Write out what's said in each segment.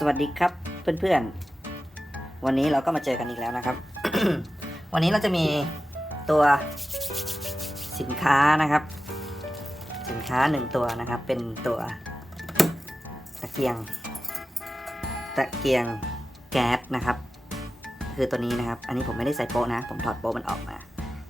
สวัสดีครับเพื่อนๆ วันนี้เราก็มาเจอกันอีกแล้วนะครับ วันนี้เราจะมีตัวสินค้านะครับ สินค้าหนึ่งตัวนะครับ เป็นตัวตะเกียง ตะเกียงแก๊สนะครับ คือตัวนี้นะครับ อันนี้ผมไม่ได้ใส่โป๊ะนะ ผมถอดโป๊ะมันออกมา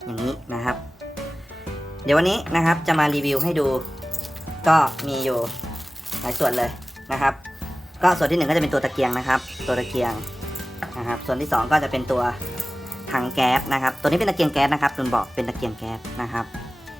อย่างนี้นะครับ เดี๋ยววันนี้นะครับจะมารีวิวให้ดู ก็มีอยู่หลายส่วนเลยนะครับ ก็ส่วนที่หนึ่งก็จะเป็นตัวตะเกียงนะครับ ตัวตะเกียงนะครับ ส่วนที่สองก็จะเป็นตัวถังแก๊สนะครับ ตัวนี้เป็นตะเกียงแก๊สนะครับลืมบอกเป็นตะเกียงแก๊สนะครับ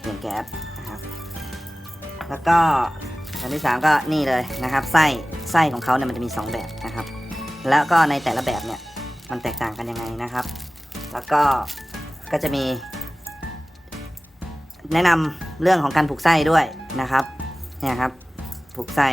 เกียงแก๊สนะครับแล้วก็ส่วนที่สามก็นี่เลยนะครับ ไส้ไส้ของเขาเนี่ยมันจะมีสองแบบนะครับ แล้วก็ในแต่ละแบบเนี่ยมันแตกต่างกันยังไงนะครับ แล้วก็ก็จะมี แนะนำเรื่องของการผูกไส้ด้วยนะครับเนี่ยครับผูกไส้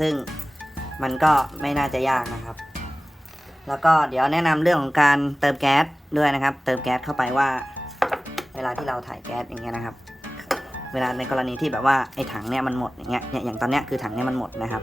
ซึ่ง มันก็ไม่น่าจะยากนะครับ แล้วก็เดี๋ยวแนะนำเรื่องของการเติมแก๊สด้วยนะครับ เติมแก๊สเข้าไปว่า เวลาที่เราถ่ายแก๊สอย่างเงี้ยนะครับ เวลาในกรณีที่แบบว่าไอ้ถังเนี่ยมันหมดอย่างเงี้ยเนี่ยอย่างตอนเนี้ยคือถังเนี่ยมันหมดนะครับ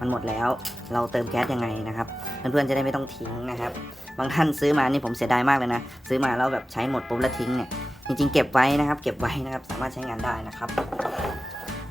มันหมดแล้วเราเติมแก๊สยังไงนะครับเพื่อนๆจะได้ไม่ต้องทิ้งนะครับ บางท่านซื้อมานี่ผมเสียดายมากเลยนะซื้อมาแล้วแบบใช้หมดปุ๊บแล้วทิ้งเนี่ยจริงๆเก็บไว้นะครับ เก็บไว้นะครับสามารถใช้งานได้นะครับ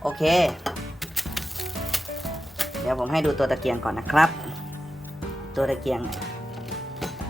โอเค ดี๋ยวผมให้ดูตัวตะเกียงก่อนนะครับ ตัวตะเกียง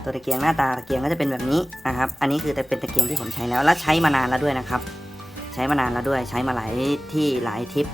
ตัวตะเกียงหน้าตาตะเกียงก็จะเป็นแบบนี้นะครับ อันนี้คือแต่เป็นตะเกียงที่ผมใช้แล้วและใช้มานานแล้วด้วยนะครับ ใช้มานานแล้วด้วยใช้มาหลายที่หลายทริป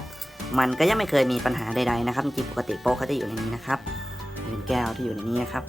มันก็ยังไม่เคยมีปัญหาใดๆนะครับจริงๆปกติโป๊ะเขาจะอยู่ในนี้นะครับเป็นแก้วที่อยู่ในนี้นะครับ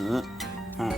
นี้อ่า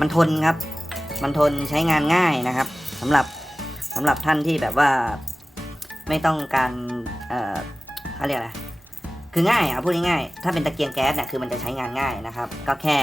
มันทนครับ มันทนใช้งานง่ายนะครับสำหรับสำหรับท่านที่แบบว่าไม่ต้องการ เอ่อเขาเรียกอะไร คือง่ายอะพูดง่ายๆถ้าเป็นตะเกียงแก๊สเนี่ยคือมันจะใช้งานง่ายนะครับ ก็แค่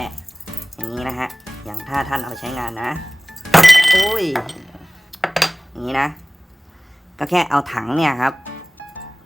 อย่างนี้นะฮะอย่างถ้าท่านเอาไปใช้งานนะอุ้ยอย่างนี้นะ ก็แค่เอาถังเนี่ยครับ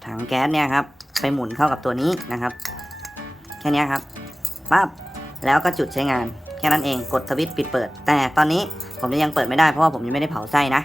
ถังแก๊สเนี่ยครับ ไปหมุนเข้ากับตัวนี้นะครับ แค่นี้ครับปั๊บแล้วก็จุดใช้งานแค่นั้นเองกดสวิตช์ปิดเปิด แต่ตอนนี้ผมยังเปิดไม่ได้เพราะว่าผมยังไม่ได้เผาไส้นะ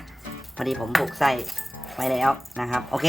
พอดีผมผูกไส้ไว้แล้วนะครับ โอเค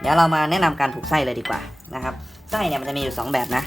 เดี๋ยวเรามาแนะนำการผูกไส้เลยดีกว่านะครับ ไส้เนี่ยมันจะมีอยู่ 2 แบบนะ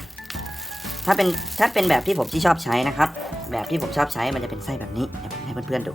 ถ้าเป็นถ้าเป็นแบบที่ผมที่ชอบใช้นะครับ แบบที่ผมชอบใช้มันจะเป็นไส้แบบนี้เดี๋ยวผมให้เพื่อนๆดู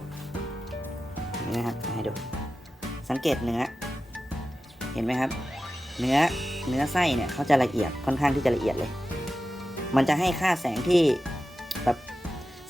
นี่นะครับให้ดู สังเกตเนื้อ เห็นไหมครับ เนื้อเนื้อไส้เนี่ยเขาจะละเอียดค่อนข้างที่จะละเอียดเลย มันจะให้ค่าแสงที่แบบ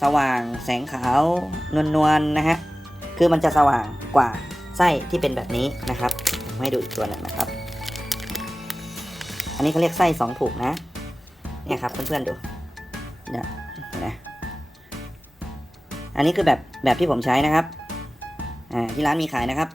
สว่างแสงขาวนวลนวลๆนะฮะคือมันจะสว่างกว่าไส้ที่เป็นแบบนี้นะครับให้ดูอีกตัวหนึงนะครับ อันนี้เขาเรียกไส้สองผูกนะ เนี่ยครับเพื่อนๆดูเนี่ยนไหมอันนี้คือแบบแบบที่ผมใช้นะครับอ่าที่ร้านมีขายนะครับ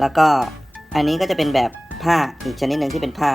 แล้วก็อันนี้ก็จะเป็นแบบผ้าอีกชนิดหนึ่งที่เป็นผ้า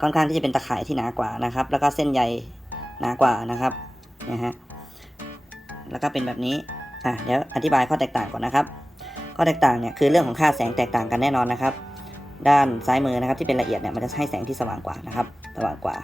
ค่อนข้างที่จะเป็นตะข่ายที่หนากว่านะครับ แล้วก็เส้นใยหนากว่านะครับนะฮะแล้วก็เป็นแบบนี้อะเดี๋ยวอธิบายข้อแตกต่างก่อนนะครับ ข้อแตกต่างเนี่ยคือเรื่องของค่าแสงแตกต่างกันแน่นอนนะครับ ด้านซ้ายมือนะครับที่เป็นละเอียดเนี่ยมันจะให้แสงที่สว่างกว่านะครับสว่างกว่า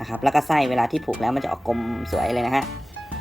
นะครับแล้วก็ไส้เวลาที่ผูกแล้วมันจะออกกลมสวยเลยนะฮะ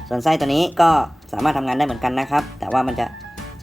ส่วนไส้ตัวนี้ก็สามารถทำงานได้เหมือนกันนะครับ แต่ว่ามันจะ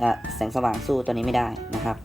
จะแสงสว่างสู้ตัวนี้ไม่ได้นะครับ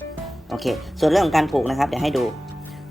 โอเค ส่วนเรื่องของการผูกนะครับเดี๋ยวให้ดู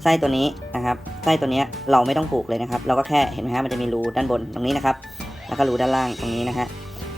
ไส้ตัวนี้นะครับไส้ตัวเนี้ยเราไม่ต้องผูกเลยนะครับ เราก็แค่เห็นไหมฮะมันจะมีรูด้านบนตรงนี้นะครับ แล้วก็รูด้านล่างตรงนี้นะฮะ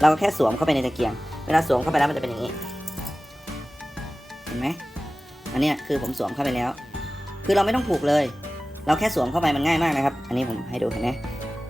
เราก็แค่สวมเข้าไปในตะเกียง เวลาสวมเข้าไปแล้วมันจะเป็นอย่างนี้ เห็นไหมอันนี้คือผมสวมเข้าไปแล้ว คือเราไม่ต้องผูกเลย เราแค่สวมเข้าไปมันง่ายมากนะครับ อันนี้ผมให้ดูเห็นไหม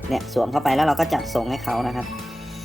เนี่ยสวมเข้าไปแล้วเราก็จัดทรงให้เขานะครับ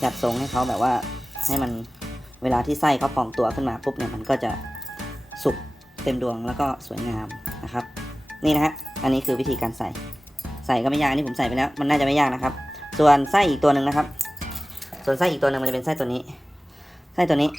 จัดทรงให้เขาแบบว่าให้มันเวลาที่ไส้เขาพองตัวขึ้นมาปุ๊บเนี่ยมันก็จะสุกเต็มดวงแล้วก็สวยงามนะครับ นี่นะฮะอันนี้คือวิธีการใส่ ใส่ก็ไม่ยากอันนี่ผมใส่ไปแล้ว มันน่าจะไม่ยากนะครับ ส่วนไส้อีกตัวหนึ่งนะครับ ส่วนไส้อีกตัวหนึ่งมันจะเป็นไส้ตัวนี้ ไส้ตัวนี้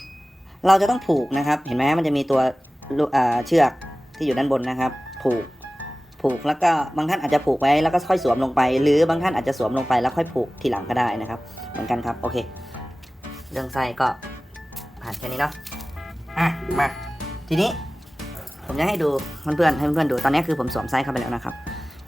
เราจะต้องผูกนะครับ เห็นไหมมันจะมีตัวเชือกที่อยู่ด้านบนนะครับ ผูก ผูกแล้วก็บางท่านอาจจะผูกไว้แล้วก็ค่อยสวมลงไป หรือบางท่านอาจจะสวมลงไปแล้วค่อยผูกทีหลังก็ได้นะครับ เหมือนกันครับโอเค เรื่องไส้ก็ผ่านแค่นี้เนาะอะมาทีนี้ ผมจะให้ดูเพื่อนๆให้เพื่อนๆดูตอนนี้คือผมสวมไส้เข้าไปแล้วนะครับ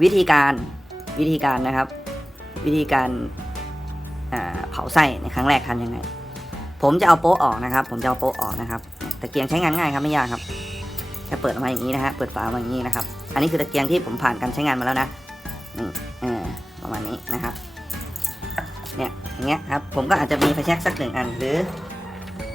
วิธีการวิธีการนะครับ วิธีการเผาไส้ในครั้งแรกทำยังไง ผมจะเอาโป๊ะออกนะครับ ผมจะเอาโป๊ะออกนะครับตะเกียงใช้งานง่ายครับไม่ยากครับ แค่เปิดออกมาอย่างนี้นะฮะ เปิดฝาออกมาอย่างนี้นะครับ อันนี้คือตะเกียงที่ผมผ่านการใช้งานมาแล้วนะนี่เออประมาณนี้นะครับ เนี่ยอย่างเงี้ยครับ ผมก็อาจจะมีไฟแช็กสักหนึ่งอันหรือ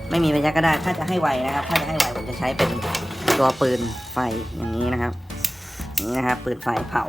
ไม่มีไฟแช็กก็ได้ ถ้าจะให้ไวนะครับ ถ้าจะให้ไวผมจะใช้เป็นตัวปืนไฟอย่างนี้นะครับ นี้นะครับปืนไฟเผา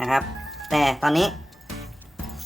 นะครับ แต่ตอนนี้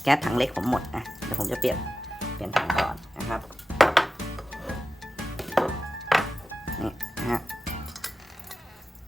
แก๊สถังเล็กผมหมดนะ เดี๋ยวผมจะเปลี่ยนเปลี่ยนถังก่อนนะครับ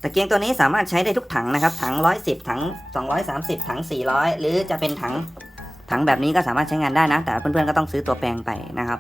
ตะเกียงตัวนี้สามารถใช้ได้ทุกถังนะครับ ถัง 110 ถัง 230 ถัง 400 หรือจะเป็นถังถังแบบนี้ก็สามารถใช้งานได้นะ แต่เพื่อนๆก็ต้องซื้อตัวแปลงไปนะครับ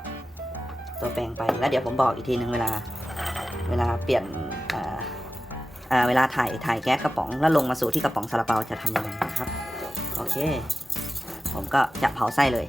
ตัวแปลงไปแล้วเดี๋ยวผมบอกอีกทีหนึ่งเวลา เวลาเปลี่ยนเวลาถ่ายถ่ายแก๊สกระป๋องแล้วลงมาสู่ที่กระป๋องซาลาเปาจะทำยังไงนะครับโอเค ผมก็จะเผาไส้เลย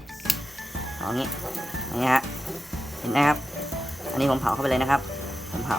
เอางนี้นี้ฮะเห็นไหมครับ อันนี้ผมเผาเข้าไปเลยนะครับ ผมเผา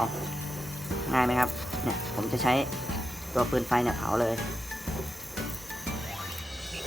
ง่ายไหมครับ เนี่ยผมจะใช้ตัวปืนไฟเนี่ยเผาเลย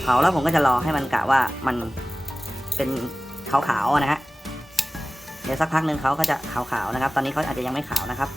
เผาแล้วผมก็จะรอให้มันกะว่ามันเป็นขาวๆนะฮะเดี๋ยวสักพักหนึ่งเขาก็จะขาวๆนะครับ ตอนนี้เขาอาจจะยังไม่ขาวนะครับ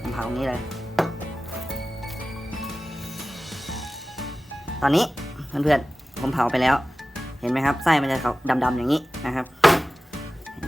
ผมเผาตรงนี้เลย ตอนนี้เพื่อนๆผมเผาไปแล้ว เห็นไหมครับไส้มันจะขาวดำๆอย่างนี้นะครับ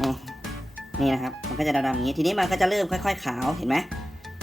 นี่ นี่นะครับ มันก็จะดำๆอย่างนี้ ทีนี้มันก็จะเริ่มค่อย ๆ ขาว เห็นไหม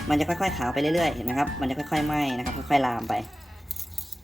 มันจะค่อย ๆ ขาวไปเรื่อยๆ เห็นไหมครับ มันจะค่อยๆไหม้นะครับ ค่อยๆลามไป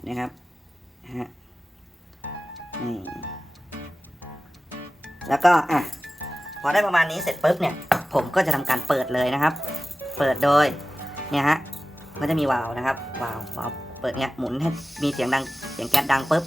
นะครับฮะนี่แล้วก็ อะ พอได้ประมาณนี้เสร็จปุ๊บเนี่ย ผมก็จะทำการเปิดเลยนะครับ เปิดโดย เนี่ยฮะ ก็จะมีวาล์วนะครับ วาล์ววาล์วเปิดเนี้ย หมุนให้มีเสียงดัง เสียงแก๊สดังปุ๊บ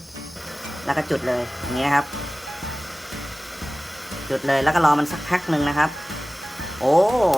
แล้วก็จุดเลย อย่างนี้นะครับ จุดเลยแล้วก็รอมันสักพักหนึ่งนะครับ โอ้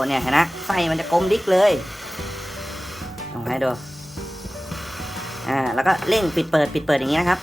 เนี่ยเห็นนะไฟมันจะกลมดิกเลยลองให้ดูอ่าแล้วก็เร่งปิดเปิดปิดเปิดอย่างนี้นะครับ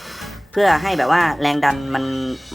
เพื่อให้แบบว่าแรงดันมัน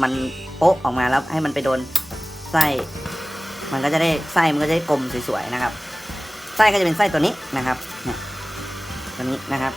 มันโป๊ะออกมาแล้วให้มันไปโดนไส้มันก็จะได้ไส้มันก็จะได้กลมสวยๆนะครับ ไส้ก็จะเป็นไส้ตัวนี้นะครับเนี่ยตัวนี้นะครับ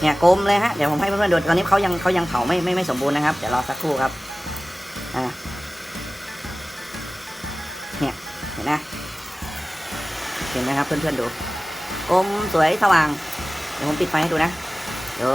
เนี่ยกลมเลยฮะเดี๋ยวผมให้เพื่อนๆดูตอนนี้เขายังเขายังเผาไม่ไม่ไม่สมบูรณ์นะครับเดี๋ยวรอสักครู่ครับอ่าเนี่ยเห็นนะเห็นไหมครับเพื่อนๆดูกลมสวยสว่าง เดี๋ยวผมปิดไฟให้ดูนะดู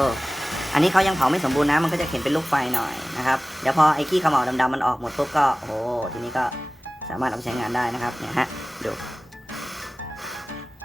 อันนี้เขายังเผาไม่สมบูรณ์นะ มันก็จะเห็นเป็นลูกไฟหน่อยนะครับ เดี๋ยวพอไอ้ขี้ขมเหลาดำๆมันออกหมดปุ๊บก็โอ้โหทีนี้ก็สามารถเอาไปใช้งานได้นะครับเนี่ยฮะดู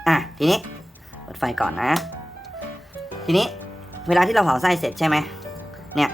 อะทีนี้เปิดไฟก่อนนะ ทีนี้ เวลาที่เราเผาไส้เสร็จใช่ไหมเนี่ย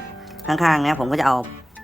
ข้างๆเนี่ยผมก็จะเอา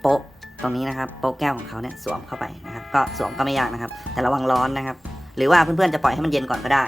โป๊ะตรงนี้นะครับโป๊ะแก้วของเขาเนี่ยสวมเข้าไปนะครับก็สวมก็ไม่ยากนะครับ แต่ระวังร้อนนะครับ หรือว่าเพื่อนๆจะปล่อยให้มันเย็นก่อนก็ได้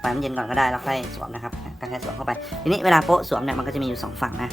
ปล่อยให้มันเย็นก่อนก็ได้แล้วค่อยสวมนะครับก็แค่สวมเข้าไปทีนี้เวลาโป๊ะสวมเนี่ยมันก็จะมีอยู่สองฝั่งนะ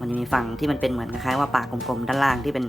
มันจะมีฝั่งที่มันเป็นเหมือนคล้ายๆว่าปากกลมๆด้านล่างที่เป็น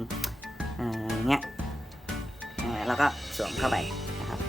เอ่ออย่างเงี้ยแล้วก็สวมเข้าไปนะครับ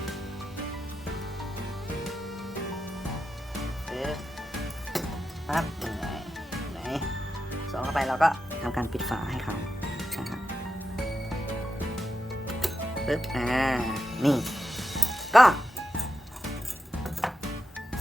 เออปั๊บ วมเข้าไปเราก็ทำการปิดฝาให้เขานะครับปึ๊บอ่านี่ก็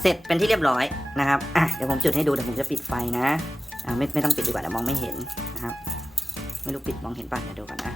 เสร็จเป็นที่เรียบร้อยนะครับอะเดี๋ยวผมจุดให้ดูเดี๋ยวผมจะปิดไฟนะอ่าไม่ไม่ต้องปิดดีกว่าเดี๋ยวมองไม่เห็นนะครับ ไม่รู้ปิดมองเห็นป่ะเดี๋ยวดูก่อนนะ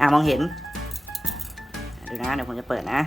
อ่ามองเห็นดูนะเดี๋ยวผมจะเปิดนะ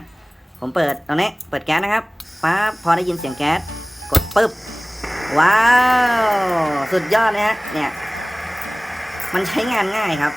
ผมเปิดตอนนี้เปิดแก๊สนะครับปั๊บพอได้ยินเสียงแก๊สกดปึ๊บ ว้าว สุดยอดเลยฮะเนี่ย มันใช้งานง่ายครับ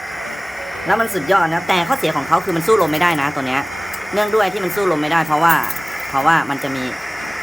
แล้วมันสุดยอดนะแต่ข้อเสียของเขาคือมันสู้ลมไม่ได้นะตัวเนี้ย เนื่องด้วยที่มันสู้ลมไม่ได้ เพราะว่า เพราะว่ามันจะมี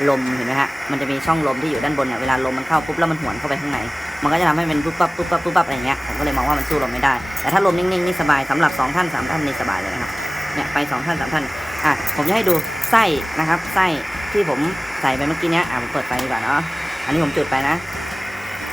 ลมเห็นไหมฮะ มันจะมีช่องลมที่อยู่ด้านบนเนี่ยเวลาลมมันเข้าปุ๊บแล้วมันหวนเข้าไปข้างใน มันก็จะทำให้เป็นปุ๊บปั๊บปุ๊บปั๊บปุ๊บปั๊บอะไรเงี้ย ผมก็เลยมองว่ามันสู้ลมไม่ได้ แต่ถ้าลมนิ่งๆนี่สบายสำหรับสองท่านสามท่านนี่สบายเลยนะครับ เนี่ยไปสองท่านสามท่าน อะผมจะให้ดูไส้นะครับไส้ที่ผมใส่ไปเมื่อกี้เนี้ย อะผมเปิดไฟดีกว่าเนาะ อันนี้ผมจุดไปนะ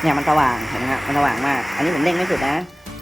เนี่ยมันสว่างเห็นไหมครับมันสว่างมาก อันนี้ผมเร่งไม่สุดนะ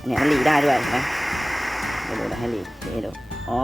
เนี่ยมันหลีได้ด้วยเห็นไหมเดี๋ยวดูให้หลีเดี๋ยวดูอ๋อ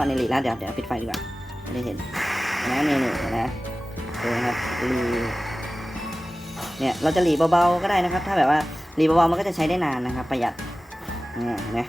อันนี่หลีแล้วเดี๋ยวเดี๋ยวปิดไฟดีกว่าจะได้เห็นนะนี่นี่นะดูนะครับหลีเนี่ยเราจะหลีเบาๆก็ได้นะครับ ถ้าแบบว่าหลีเบาๆมันก็จะใช้ได้นานนะครับ ประหยัดเนี่ยเห็นไหม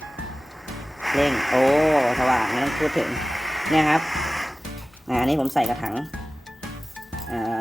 เร่งโอ้สว่างไม่ต้องพูดถึงเนี่ยครับอ่าอันนี้ผมใส่กระถังอ่า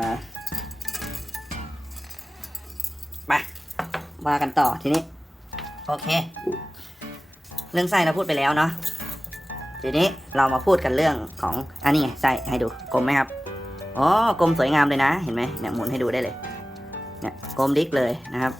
ว่ากันต่อทีนี้ โอเค เรื่องไส้เราพูดไปแล้วเนาะทีนี้เรามาพูดกันเรื่องของอันนี้ไงไส้ให้ดูกลมไหมครับอ๋อกลมสวยงามเลยนะเห็นไหมเนี่ยหมุนให้ดูได้เลยเนี่ยกลมดิกเลยนะครับ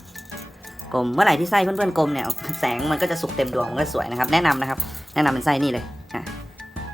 กลมเมื่อไหร่ที่ไส้เพื่อนๆกลมเนี่ยแสงมันก็จะสุกเต็มดวงมันก็สวยนะครับ แนะนำนะครับ แนะนำเป็นไส้นี่เลยอะ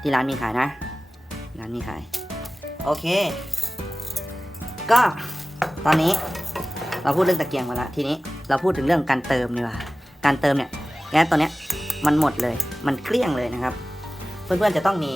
ที่ร้านมีขายนะ ร้านมีขาย โอเค ก็ตอนนี้เราพูดเรื่องตะเกียงมาละทีนี้ เราพูดถึงเรื่องการเติมดีกว่า การเติมเนี่ยแก๊สตัวเนี้ยมันหมดเลย มันเกลี้ยงเลยนะครับ เพื่อนๆจะต้องมี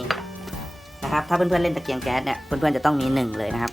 นะครับ ถ้าเพื่อนๆเล่นตะเกียงแก๊สเนี่ย เพื่อนๆจะต้องมีหนึ่งเลยนะครับ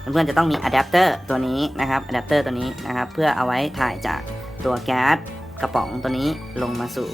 เพื่อนๆจะต้องมีอะแดปเตอร์ตัวนี้นะครับ อะแดปเตอร์ตัวนี้นะครับ เพื่อเอาไว้ถ่ายจากตัวแก๊สกระป๋องตัวนี้ลงมาสู่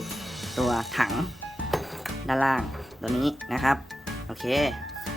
ตัวถังด้านล่างตัวนี้นะครับ โอเค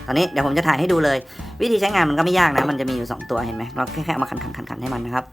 ตอนนี้เดี๋ยวผมจะถ่ายให้ดูเลย วิธีใช้งานมันก็ไม่ยากนะ มันจะมีอยู่ 2 ตัวเห็นไหม เราแค่แค่เอามาขันขันขันขันให้มันนะครับ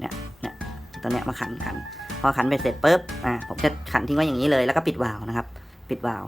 เนี่ยเนี่ยตัวเนี้ยมาขันขัน พอขันไปเสร็จปุ๊บอ่าผมจะขันทิ้งไว้อย่างนี้เลยแล้วก็ปิดวาล์วนะครับ ปิดวาล์ว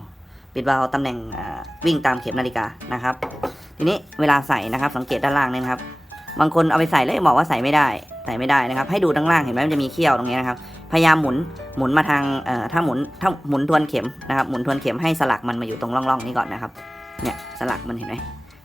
ปิดวาล์วตำแหน่งวิ่งตามเข็มนาฬิกานะครับ ทีนี้เวลาใส่นะครับ สังเกตด้านล่างเนี่ยนะครับ บางคนเอาไปใส่แล้วบอกว่าใส่ไม่ได้ ใส่ไม่ได้นะครับ ให้ดูด้านล่างเห็นไหมมันจะมีเขี้ยวตรงนี้นะครับ พยายามหมุนหมุนมาทางเอ่อถ้าหมุนถ้าหมุนทวนเข็มนะครับหมุนทวนเข็มให้สลักมันมาอยู่ตรงร่องๆนี้ก่อนนะครับเนี่ยสลักมันเห็นไหม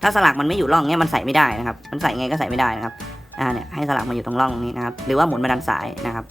ถ้าสลักมันไม่อยู่ร่องเนี้ยมันใส่ไม่ได้นะครับ มันใส่ไงก็ใส่ไม่ได้นะครับ อ่าเนี่ยให้สลักมาอยู่ตรงร่องตรงนี้นะครับ หรือว่าหมุนมาด้านซ้ายนะครับ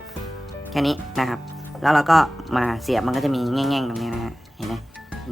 แค่นี้นะครับ แล้วเราก็มาเสียบมันก็จะมีแง่งๆตรงนี้นะฮะเห็นไหม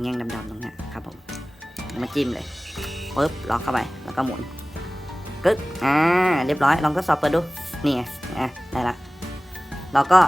แง่งดำๆตรงนี้ครับผมมาจิ้มเลยปึ๊บล็อกเข้าไปแล้วก็หมุนกึ๊กอ่าเรียบร้อยลองทดสอบเปิดดูนี่ไงอะได้ละเราก็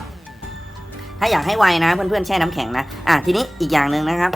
ถ้าอยากให้ไวนะเพื่อนๆแช่น้ำแข็งนะอะทีนี้อีกอย่างหนึ่งนะครับ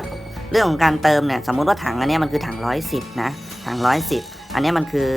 เรื่องของการเติมเนี่ยสมมุติว่าถังอันนี้มันคือถัง110นะถัง110อัน เนี้ยมันคือ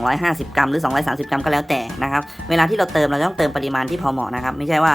250 กรัม หรือ 230 กรัมก็แล้วแต่นะครับ เวลาที่เราเติมเราต้องเติมปริมาณที่พอเหมาะนะครับ ไม่ใช่ว่า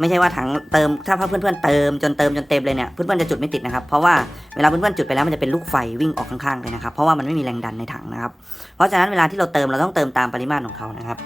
ไม่ใช่ว่าถังเติมถ้าเพื่อนๆเติมจนเติมจนเต็มเลยเนี่ยเพื่อนๆจะจุดไม่ติดนะครับ เพราะว่าเวลาเพื่อนๆจุดไปแล้วมันจะเป็นลูกไฟวิ่งออกข้างๆเลยนะครับ เพราะว่ามันไม่มีแรงดันในถังนะครับ เพราะฉะนั้นเวลาที่เราเติมเราต้องเติมตามปริมาตรของเขานะครับ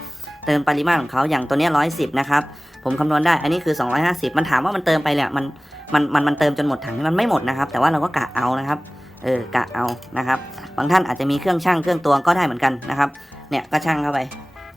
เติมปริมาตรของเขาอย่างตัวนี้ย110นะครับผมคำนวณได้อันนี้คือ 250 มันถามว่ามันเติมไปเนี่ยมันมันมันมันเติมจนหมดถังมันไม่หมดนะครับ แต่ว่าเราก็กะเอานะครับ เออกะเอานะครับ บางท่านอาจจะมีเครื่องช่างเครื่องตวงก็ได้เหมือนกันนะครับ เนี่ยก็ช่างเข้าไป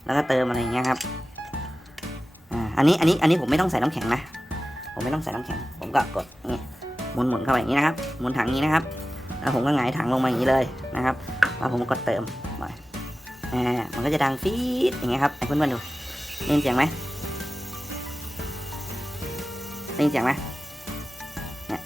แล้วก็เติมอะไรอย่างเงี้ยครับอันนี้อันนี้อันนี้ผมไม่ต้องใส่น้ำแข็งนะ ผมไม่ต้องใส่น้ำแข็ง ผมก็กดนี่หมุนหมุนเข้าไปอย่างนี้นะครับ หมุนถังนี้นะครับ แล้วผมก็หงายถังลงมาอย่างนี้เลยนะครับ แล้วผมก็กดเติมไปอ่ามันก็จะดังฟีดอย่างเงี้ยครับให้เพื่อนๆดูได้ยินเสียงไหมได้ยินเสียงไหมเนี่ย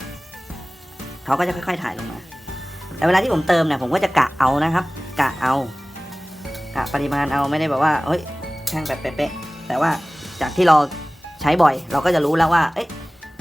เขาก็จะค่อยๆถ่ายลงมา แต่เวลาที่ผมเติมเนี่ยผมก็จะกะเอานะครับ กะเอา กะปริมาณเอาไม่ได้แบบว่าเฮ้ยช่างแบบเป๊ะแต่ว่าจากที่เราใช้บ่อย เราก็จะรู้แล้วว่าเอ๊ะ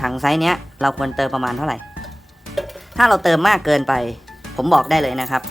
ถังไซส์เนี้ยเราควรเติมประมาณเท่าไหร่ ถ้าเราเติมมากเกินไป ผมบอกได้เลยนะครับ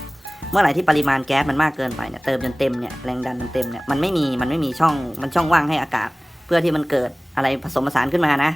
เมื่อไหร่ที่ปริมาณแก๊สมันมากเกินไปเนี่ยเติมจนเต็มเนี่ยแรงดันมันเต็มเนี่ยมันไม่มีมันไม่มีช่องมันช่องว่างให้อากาศ เพื่อที่มันเกิดอะไรผสมผสานขึ้นมานะ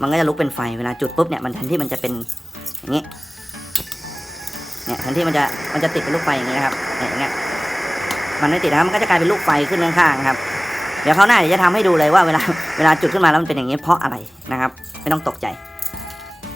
มันก็จะลุกเป็นไฟเวลาจุดปุ๊บเนี่ยมันแทนที่มันจะเป็นอย่างนี้ เนี่ยแทนที่มันจะมันจะติดเป็นลูกไฟอย่างนี้นะครับเนี่ยอย่างเงี้ยมันไม่ติดนะครับมันก็จะกลายเป็นลูกไฟขึ้นข้างๆครับ เดี๋ยวเขาหน้าเดี๋ยวจะทำให้ดูเลยว่าเวลาเวลาจุดขึ้นมาแล้วมันเป็นอย่างนี้เพราะอะไรนะครับ ไม่ต้องตกใจ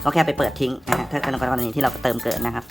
ก็แค่ไปเปิดทิ้งนะฮะถ้าเป็นกรณีที่เราเติมเกินนะครับ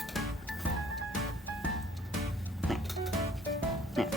เนี่ยเนี่ย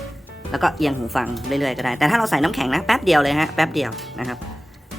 แล้วก็เอียงหูฟังเรื่อยๆก็ได้ แต่ถ้าเราใส่น้ำแข็งนะแป๊บเดียวเลยฮะแป๊บเดียวนะครับ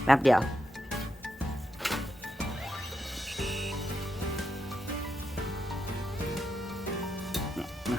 แป๊บเดียว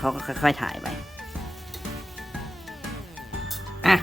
เขาก็ค่อย ๆ ถ่ายไป อะ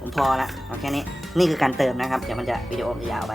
ผมพอละเอาแค่นี้ นี่คือการเติมนะครับ เดี๋ยวมันจะวิดีโอจะยาวไป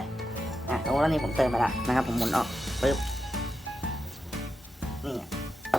อะสมมติว่านี่ผมเติมไปละนะครับ ผมหมุนออกปึ๊บ นี่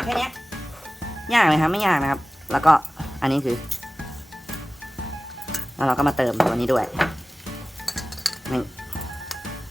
แค่นี้ยากไหมครับ ไม่ยากนะครับ แล้วก็อันนี้คือ แล้วเราก็มาเติมตัวนี้ด้วยนี่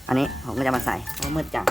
อันนี้ผมก็จะมาใส่เพราะมืดจัง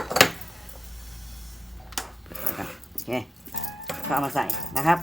โอเค ก็เอามาใส่นะครับ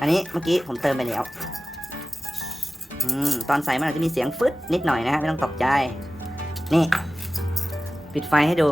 อันนี้เมื่อกี้ผมเติมไปแล้วอืมตอนใส่มันอาจจะมีเสียงฟึดนิดหน่อยนะฮะไม่ต้องตกใจ นี่ปิดไฟให้ดู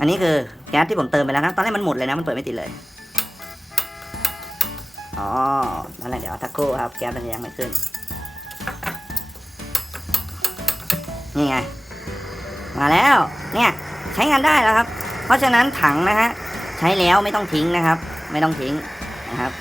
อันนี้คือแก๊สที่ผมเติมไปแล้วนะตอนแรกมันหมดเลยนะมันเปิดไม่ติดเลยอ๋อนั่นแหละเดี๋ยวทักครู่ครับแก๊สมันยังไม่ขึ้น นี่ไง มาแล้ว เนี่ย ใช้งานได้แล้วครับ เพราะฉะนั้นถังนะฮะ ใช้แล้วไม่ต้องทิ้งนะครับ ไม่ต้องทิ้งนะครับ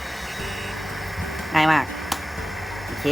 ง่ายมาก โอเค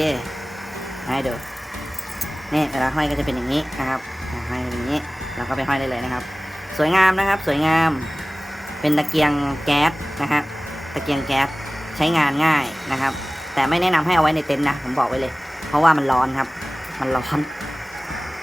ให้ดูนี่เวลาห้อยก็จะเป็นอย่างนี้นะครับห้อยเป็นอย่างนี้เราก็ไปห้อยได้เลยนะครับ สวยงามนะครับ สวยงาม เป็นตะเกียงแก๊สนะฮะตะเกียงแก๊สใช้งานง่ายนะครับ แต่ไม่แนะนำให้เอาไว้ในเต็นท์นะผมบอกไว้เลย เพราะว่ามันร้อนครับ มันร้อน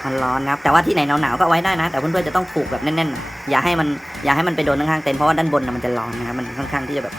มันร้อนนะครับ แต่ว่าที่ไหนหนาวๆก็ไว้ได้นะ แต่เพื่อนๆจะต้องผูกแบบแน่นๆหน่อย อย่าให้มันอย่าให้มันไปโดนข้างๆเต็นท์เพราะว่าด้านบนน่ะมันจะร้อนนะครับมันค่อนข้างที่จะแบบ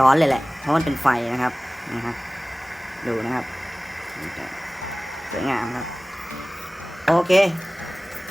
ร้อนเลยแหละ เพราะมันเป็นไฟนะครับนะฮะดูนะครับสวยงามครับ โอเค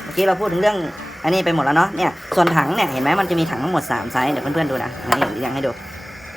เมื่อกี้เราพูดถึงเรื่องอันนี้ไปหมดแล้วเนาะเนี่ยส่วนถังเนี่ยเห็นไหมมันจะมีถังทั้งหมดสามไซส์เดี๋ยวเพื่อนๆดูนะนนี้เรียงให้ดู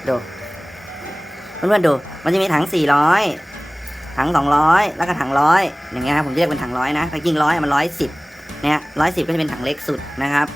ดูเพื่อนๆดู มันจะมีถังสี่ร้อยถังสองร้อยแล้วก็ถังร้อยอย่างเงี้ยครับผมเรียกเป็นถังร้อยนะแต่จริงร้อยมันร้อยสิบเนี่ยร้อยสิบก็จะเป็นถังเล็กสุดนะครับ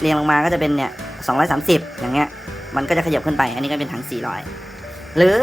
เรียงลงมาก็จะเป็นเนี่ยสองร้อยสามสิบอย่างเงี้ย มันก็จะขยับขึ้นไป อันนี้ก็เป็นถังสี่ร้อยหรือ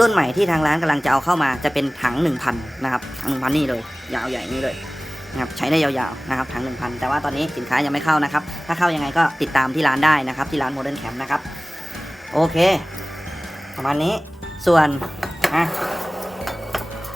รุ่นใหม่ที่ทางร้านกำลังจะเอาเข้ามาจะเป็นถังหนึ่งพันนะครับ ถังหนึ่งพันนี่เลย ยาวใหญ่นี่เลยนะครับใช้ได้ยาวๆนะครับถัง 1,000 แต่ว่าตอนนี้สินค้ายังไม่เข้านะครับ ถ้าเข้ายังไงก็ติดตามที่ร้านได้นะครับ ที่ร้าน Modern Camp นะครับ โอเค ประมาณนี้ ส่วนอะ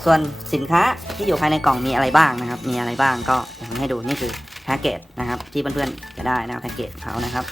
ส่วนสินค้าที่อยู่ภายในกล่องมีอะไรบ้างนะครับ มีอะไรบ้างก็ย่างให้ดูนี่คือ แพ็กเกจนะครับที่เพื่อนๆจะได้นะครับแพ็กเกจเขานะครับ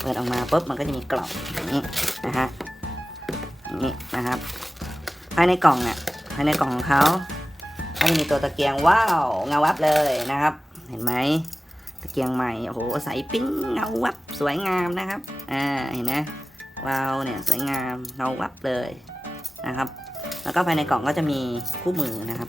เปิดออกมาปุ๊บมันก็จะมีกล่องอย่างนี้นะฮะอย่างนี้นะครับ ภายในกล่องเนี่ยภายในกล่องของเขาก็จะมีตัวตะเกียงว้าวเงาวับเลยนะครับ เห็นไหมตะเกียงใหม่โอ้โหใสปิ้งเงาวับสวยงามนะครับอ่าเห็นไหมว้าวเนี่ยสวยงามเงาวับเลยนะครับ แล้วก็ภายในกล่องก็จะมีคู่มือนะครับ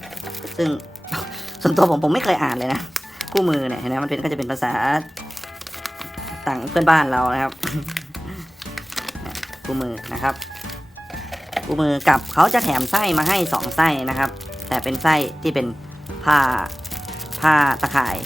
ซึ่งส่วนตัวผมผมไม่เคยอ่านเลยนะ คู่มือเนี่ยเห็นไหมมันเป็นก็จะเป็นภาษาต่างเพื่อนบ้านเรานะครับคู่มือนะครับคู่มือกับเขาจะแถมไส้มาให้สองไส้นะครับ แต่เป็นไส้ที่เป็นผ้าผ้าตะข่าย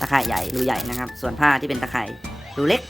ตะข่ายใหญ่รูใหญ่นะครับ ส่วนผ้าที่เป็นตะข่ายรูเล็ก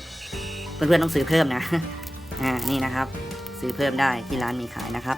เพื่อนๆต้องซื้อเพิ่มนะอ่านี่นะครับ ซื้อเพิ่มได้ที่ร้านมีขายนะครับ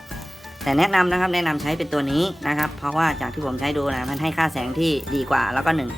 แต่แนะนำนะครับแนะนำใช้เป็นตัวนี้นะครับ เพราะว่าจากที่ผมใช้ดูนะมันให้ค่าแสงที่ดีกว่าแล้วก็หนึ่ง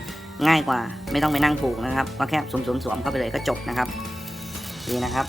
ง่ายกว่า ไม่ต้องไปนั่งผูกนะครับ ก็แค่สวมๆสวมเข้าไปเลยก็จบนะครับนี่นะครับ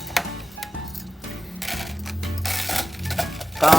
ก็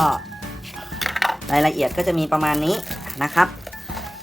รายละเอียดก็จะมีประมาณนี้นะครับ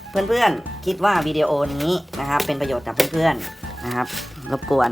เพื่อนๆคิดว่าวิดีโอนี้นะครับ เป็นประโยชน์กับเพื่อนๆนะครับ รบกวน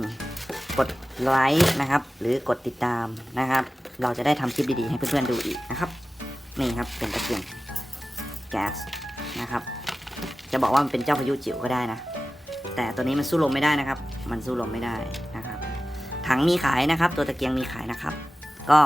กดไลค์นะครับ หรือกดติดตามนะครับ เราจะได้ทำคลิปดีๆให้เพื่อนๆดูอีกนะครับ นี่ครับเป็นตะเกียงแก๊สนะครับ จะบอกว่ามันเป็นเจ้าพายุจิ๋วก็ได้นะ แต่ตัวนี้มันสู้ลมไม่ได้นะครับ มันสู้ลมไม่ได้นะครับ ถังมีขายนะครับ ตัวตะเกียงมีขายนะครับ ก็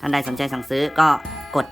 ท่านใดสนใจสั่งซื้อก็กด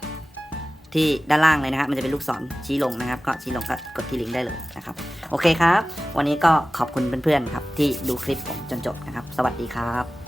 ที่ด้านล่างเลยนะครับ มันจะเป็นลูกศรชี้ลงนะครับ ก็ชี้ลงก็กดที่ลิงก์ได้เลยนะครับ โอเคครับ วันนี้ก็ขอบคุณเพื่อนๆครับที่ดูคลิปผมจนจบนะครับ สวัสดีครับ